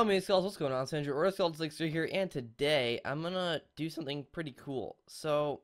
Hello, Skulls. What's going on? Sandra or Skulls Sixer here, and today I'm gonna do something pretty cool. So,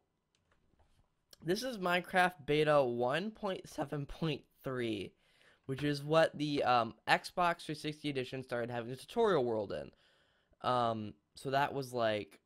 this is Minecraft Beta 1.7.3, which is what the um, Xbox 360 edition started having a tutorial world in. Um, so that was like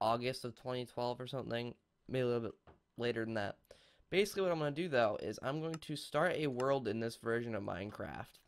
August of 2012 or something, maybe a little bit later than that. Basically, what I'm gonna do though is I'm going to start a world in this version of Minecraft.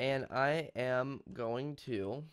And I am going to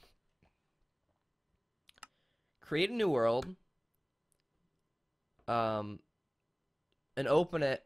create a new world um, and open it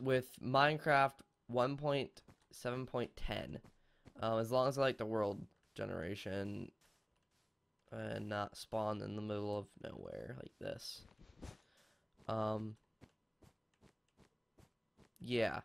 with Minecraft 1.7.10 um, as long as I like the world generation and not spawn in the middle of nowhere like this. Um, yeah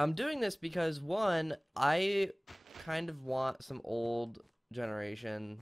I'm doing this because one, I kind of want some old generation,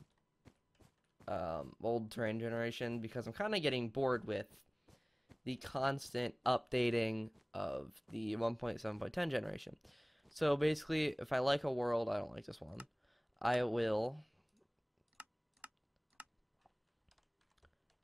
um, old terrain generation because I'm kind of getting bored with the constant updating of the 1.7.10 generation. So basically, if I like a world, I don't like this one, I will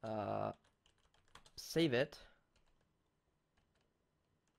uh, save it,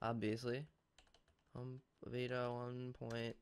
obviously. Um, beta 1.7.3.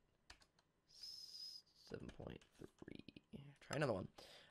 Try another one.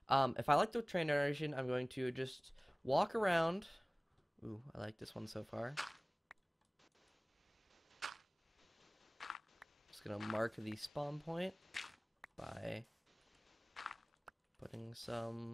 Um, if I like the terrain generation, I'm going to just walk around. Ooh, I like this one so far. Just gonna mark the spawn point by putting some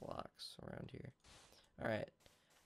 blocks around here. Alright.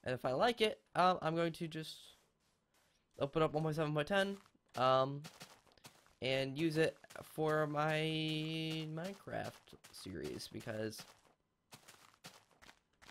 And if I like it, um, I'm going to just open up 1.7.10 um, and use it for my Minecraft series because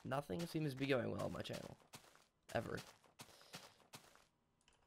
nothing seems to be going well on my channel ever.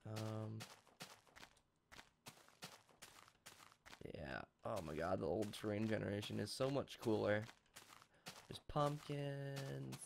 Um, yeah. Oh my god, the old terrain generation is so much cooler. There's pumpkins.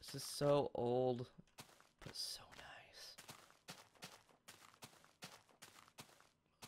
This is so old so nice.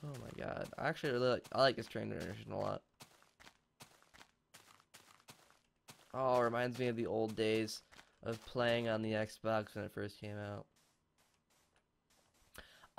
Oh my god. I actually really like, I like this terrain generation a lot. Oh, reminds me of the old days of playing on the Xbox when it first came out.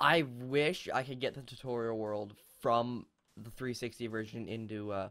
I wish I could get the tutorial world from the 360 version into uh,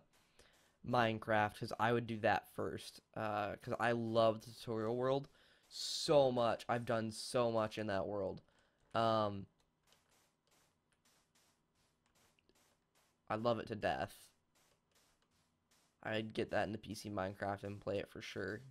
Minecraft because I would do that first because uh, I love the tutorial world so much. I've done so much in that world. Um, I love it to death. I'd get that into PC Minecraft and play it for sure.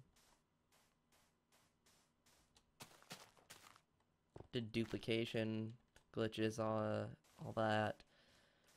Did duplication, glitches, all, all that.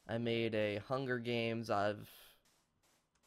I made a Hunger Games of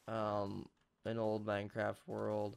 um, an old Minecraft world.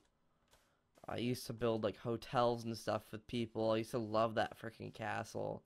I used to build like hotels and stuff with people. I used to love that freaking castle.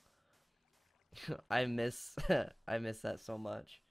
I miss I miss that so much.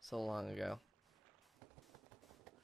So long ago.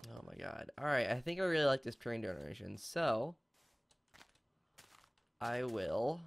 Oh my god. Alright, I think I really like this terrain generation. So, I will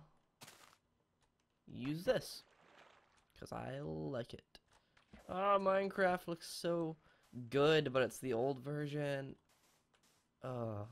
use this. Because I like it. Ah, oh, Minecraft looks so good, but it's the old version. Uh,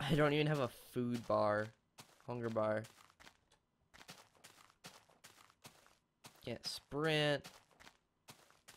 I don't even have a food bar, hunger bar. Can't sprint.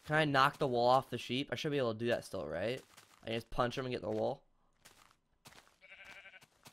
Can I knock the wall off the sheep? I should be able to do that still, right? I just punch him and get the wall.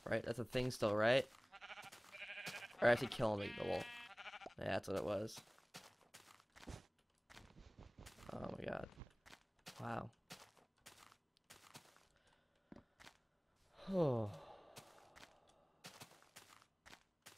Right, that's a thing still, right? Or I have to kill him to get the wall. Yeah, that's what it was. Oh my god. Wow. Oh.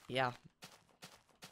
yeah.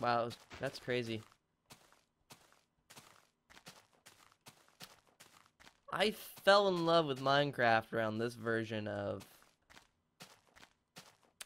Wow, that's crazy. I fell in love with Minecraft around this version of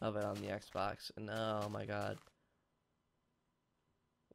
of it on the Xbox, and oh my god.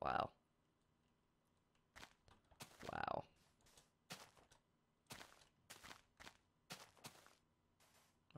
Wow. Wow.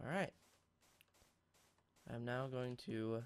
Alright. I'm now going to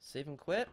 save and quit.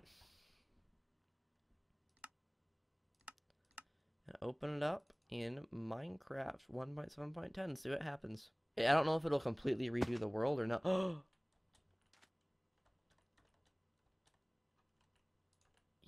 And open it up in Minecraft 1.7.10. See what happens. I don't know if it'll completely redo the world or not. Oh!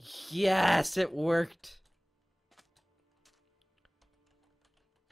yes, it worked!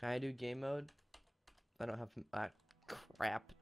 Can I do game mode? I don't have... Ah, crap.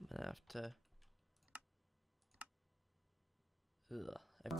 I'm gonna have to... Ugh.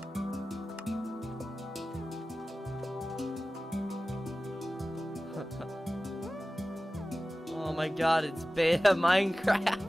oh my god, it's beta Minecraft!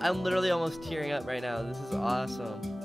I'm literally almost tearing up right now. This is awesome.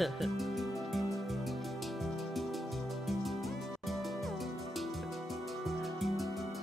I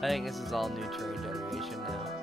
think this is all new terrain generation now.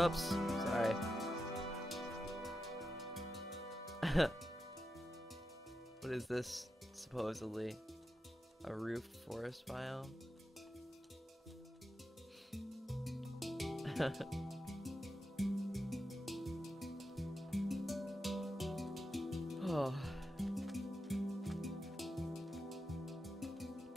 Oops, sorry. what is this, supposedly? A roofed forest biome? oh.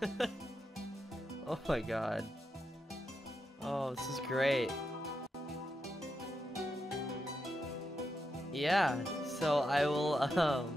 oh my god. Oh, this is great. Yeah, so I will, um...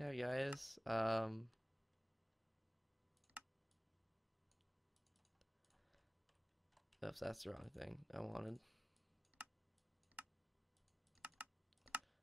Yeah, guys, um... Oops, that's the wrong thing I wanted.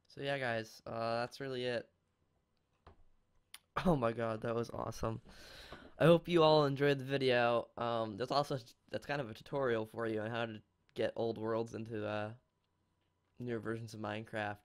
So yeah, guys, uh, that's really it. Oh my god, that was awesome. I hope you all enjoyed the video. Um, there's also, that's kind of a tutorial for you on how to get old worlds into uh, newer versions of Minecraft.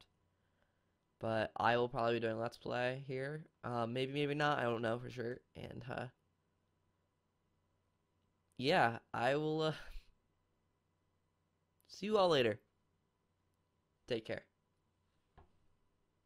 But I will probably be doing Let's Play here. Um, maybe, maybe not, I don't know for sure. And, uh, yeah, I will, uh, See you all later. Take care.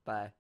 Bye.